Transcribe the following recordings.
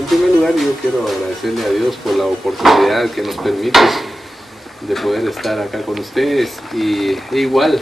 En primer lugar yo quiero agradecerle a Dios por la oportunidad que nos permite de poder estar acá con ustedes. Y e igual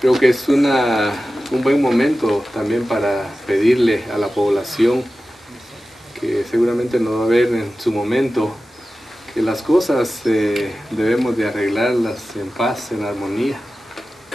creo que es una, un buen momento también para pedirle a la población que seguramente nos va a ver en su momento que las cosas eh, debemos de arreglarlas en paz, en armonía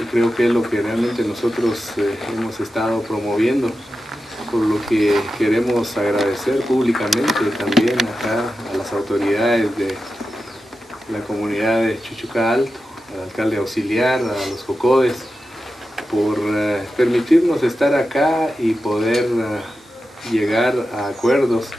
y creo que es lo que realmente nosotros eh, hemos estado promoviendo por lo que queremos agradecer públicamente también acá a las autoridades de la comunidad de Chuchuca Alto, al alcalde auxiliar, a los Cocodes, por eh, permitirnos estar acá y poder eh, llegar a acuerdos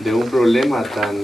de un problema tan,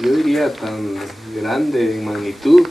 yo diría, tan grande en magnitud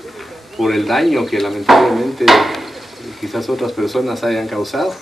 por el daño que lamentablemente quizás otras personas hayan causado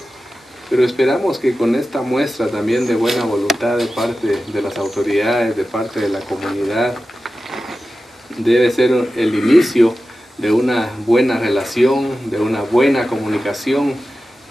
pero esperamos que con esta muestra también de buena voluntad de parte de las autoridades, de parte de la comunidad, debe ser el inicio de una buena relación, de una buena comunicación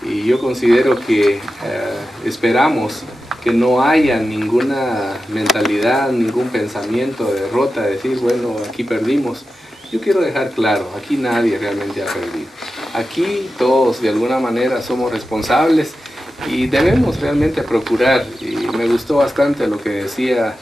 y yo considero que eh, esperamos que no haya ninguna mentalidad, ningún pensamiento de derrota, de decir, bueno, aquí perdimos. Yo quiero dejar claro, aquí nadie realmente ha perdido. Aquí todos de alguna manera somos responsables y debemos realmente procurar, y me gustó bastante lo que decía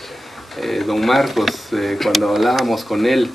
eh, don Marcos eh, cuando hablábamos con él,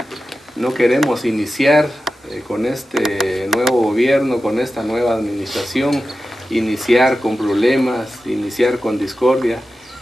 no queremos iniciar eh, con este nuevo gobierno, con esta nueva administración, iniciar con problemas, iniciar con discordia.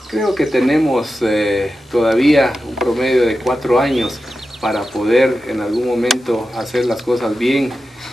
Creo que tenemos todavía un promedio de cuatro años para poder en algún momento hacer las cosas bien.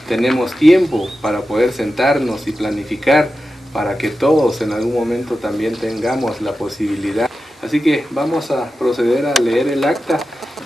Tenemos tiempo para poder sentarnos y planificar para que todos en algún momento también tengamos la posibilidad. Así que vamos a proceder a leer el acta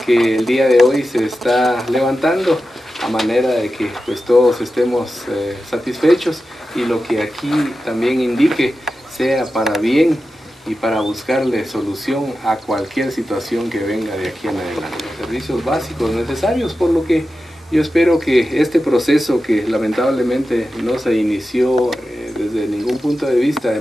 que el día de hoy se está levantando a manera de que pues todos estemos eh, satisfechos y lo que aquí también indique sea para bien y para buscarle solución a cualquier situación que venga de aquí en adelante. Servicios básicos necesarios, por lo que yo espero que este proceso que lamentablemente no se inició eh, desde ningún punto de vista de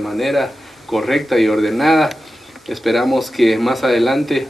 manera correcta y ordenada, esperamos que más adelante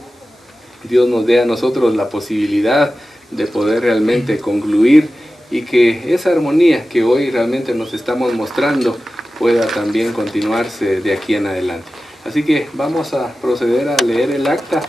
Dios nos dé a nosotros la posibilidad de poder realmente concluir y que esa armonía que hoy realmente nos estamos mostrando pueda también continuarse de aquí en adelante. Así que vamos a proceder a leer el acta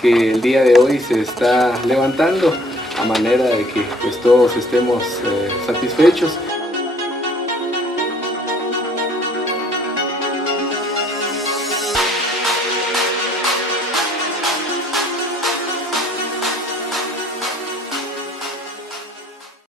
que el día de hoy se está levantando a manera de que pues todos estemos eh, satisfechos.